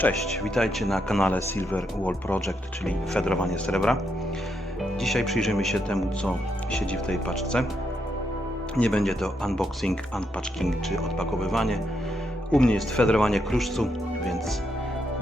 Cześć, witajcie na kanale Silver Wall Project, czyli fedrowanie srebra. Dzisiaj przyjrzymy się temu, co siedzi w tej paczce. Nie będzie to unboxing, unpacking czy odpakowywanie. U mnie jest fedrowanie kruszcu, więc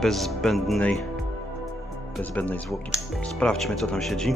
bez zbędnej, bez zbędnej zwłoki sprawdźmy, co tam siedzi.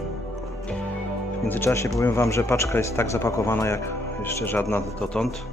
W międzyczasie powiem Wam, że paczka jest tak zapakowana, jak jeszcze żadna dotąd.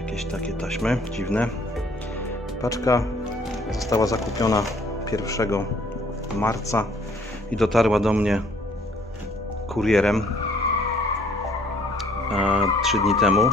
Jakieś takie taśmy dziwne. Paczka została zakupiona 1 marca i dotarła do mnie kurierem 3 dni temu.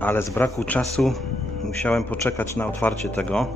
Ale z braku czasu musiałem poczekać na otwarcie tego.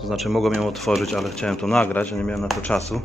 To znaczy mogłem ją otworzyć, ale chciałem to nagrać, a nie miałem na to czasu.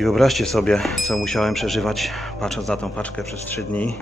I wyobraźcie sobie, co musiałem przeżywać patrząc na tą paczkę przez 3 dni.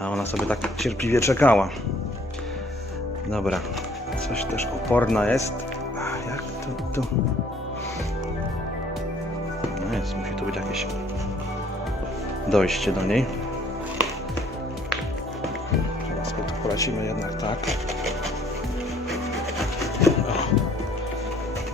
A ona sobie tak cierpliwie czekała. Dobra, coś też oporna jest. A, Jak to tu? No jest, musi tu być jakieś dojście do niej. Teraz polecimy jednak tak.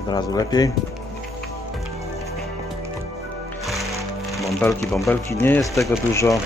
Od razu lepiej. Bąbelki, bąbelki. Nie jest tego dużo.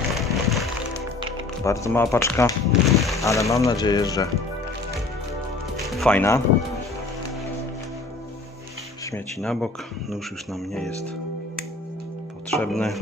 Bardzo mała paczka, ale mam nadzieję, że fajna. Śmieci na bok. Nóż już nam nie jest potrzebny.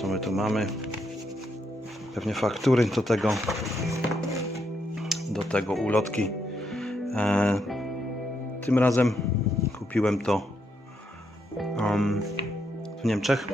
Co my tu mamy? Pewnie faktury do tego do tego ulotki. E, tym razem kupiłem to em, w Niemczech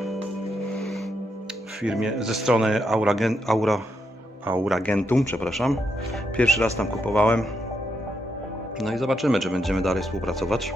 w firmie ze strony Auragen, Aura, Auragentum, przepraszam. Pierwszy raz tam kupowałem. No i zobaczymy, czy będziemy dalej współpracować.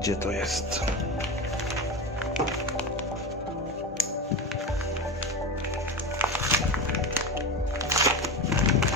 Gdzie to jest?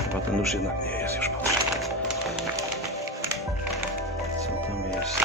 Chyba ten nóż jednak nie jest już potrzebny. Co tam jest?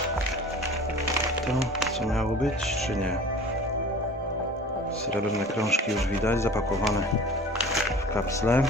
To, co miało być, czy nie? Srebrne krążki już widać, zapakowane w kapsle.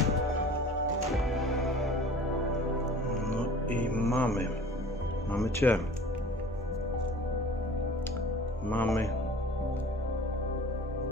Mamy. Mamy Cię. Mamy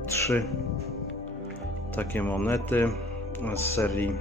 trzy takie monety z serii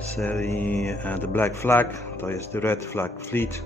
serii e, The Black Flag. To jest Red Flag Fleet.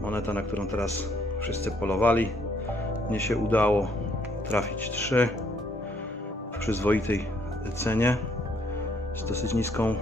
Moneta, na którą teraz wszyscy polowali. Mnie się udało trafić trzy w przyzwoitej cenie z dosyć niską e,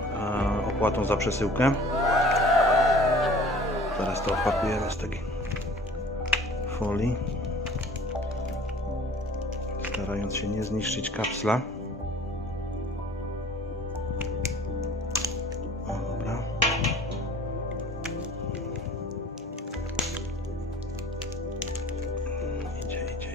opłatą za przesyłkę. Teraz to opakujemy z takiej folii, starając się nie zniszczyć kapsla.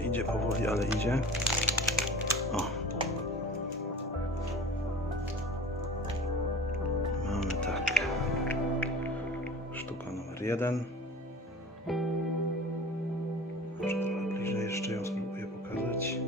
Idzie powoli, ale idzie. Jeden. Może trochę bliżej jeszcze ją spróbuję pokazać.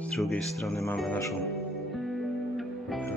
Z drugiej strony mamy naszą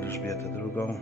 Elżbietę II.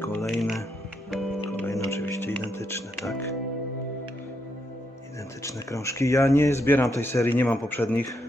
Kolejne, kolejne oczywiście identyczne, tak? Identyczne krążki. Ja nie zbieram tej serii, nie mam poprzednich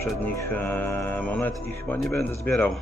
poprzednich e, monet i chyba nie będę zbierał.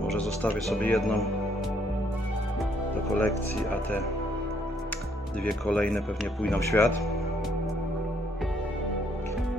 Może zostawię sobie jedną do kolekcji, a te dwie kolejne pewnie pójdą w świat.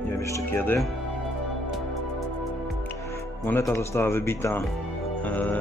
Nie wiem jeszcze kiedy. Moneta została wybita e,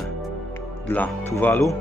dla Tuwalu.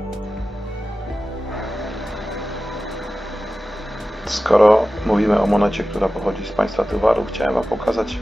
Skoro mówimy o monecie, która pochodzi z państwa Tuwalu, chciałem Wam pokazać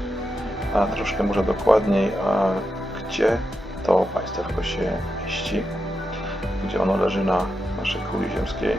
a troszkę może dokładniej, a gdzie to państewko się mieści, gdzie ono leży na naszej kuli ziemskiej.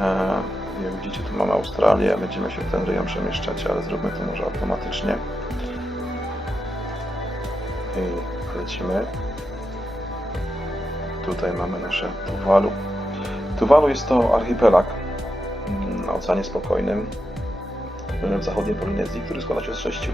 E, Jak widzicie, tu mamy Australię, będziemy się w ten rejon przemieszczać, ale zróbmy to może automatycznie. I lecimy. Tutaj mamy nasze Tuwalu. Tuwalu jest to archipelag mm, na Oceanie Spokojnym. w zachodniej Polinezji, który składa się z sześciu,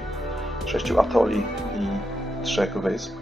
sześciu atoli i trzech wysp.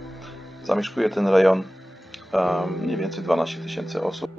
Zamieszkuje ten rejon e, mniej więcej 12 tysięcy osób.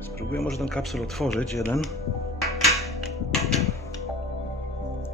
Spróbuję może ten kapsul otworzyć, jeden.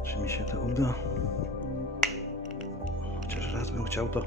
Czy mi się to uda? Chociaż raz bym chciał to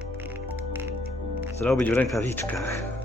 zrobić w rękawiczkach.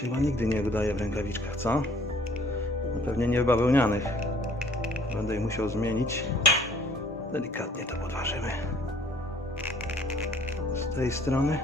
Się chyba nigdy nie udaje w rękawiczkach, co? No pewnie nie w bawełnianych. Będę je musiał zmienić. Delikatnie to podważymy. Z tej strony.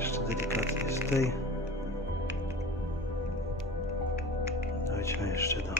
Jeszcze delikatnie z tej. Dojdźmy jeszcze do.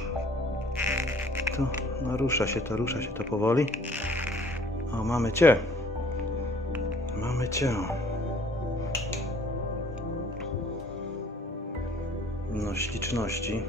Tu, no rusza się to, rusza się to powoli. O, mamy cię. Mamy cię. No, śliczności.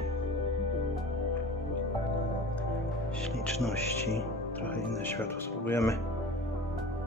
Śliczności. Trochę inne światło spróbujemy.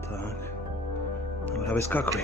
Tak. Dobra, wyskakuj.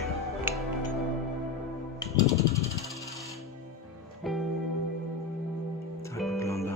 Tak wygląda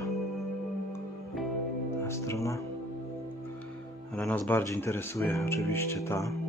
ta strona. Ale nas bardziej interesuje oczywiście ta.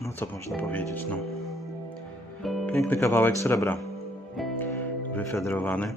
No co można powiedzieć, no. Piękny kawałek srebra. Wyfederowany.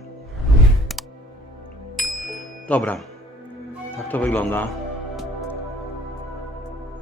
Dobra. Tak to wygląda.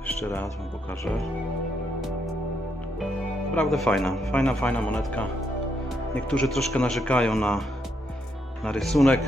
Jeszcze raz wam pokażę. Naprawdę fajna, fajna, fajna monetka. Niektórzy troszkę narzekają na, na rysunek,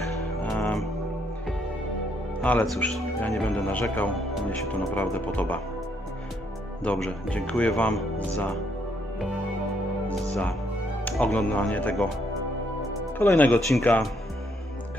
ale cóż, ja nie będę narzekał. Mnie się to naprawdę podoba. Dobrze, dziękuję Wam za, za oglądanie tego kolejnego odcinka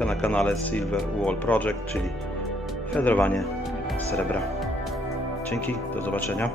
na kanale Silver Wall Project, czyli federowanie srebra. Dzięki, do zobaczenia.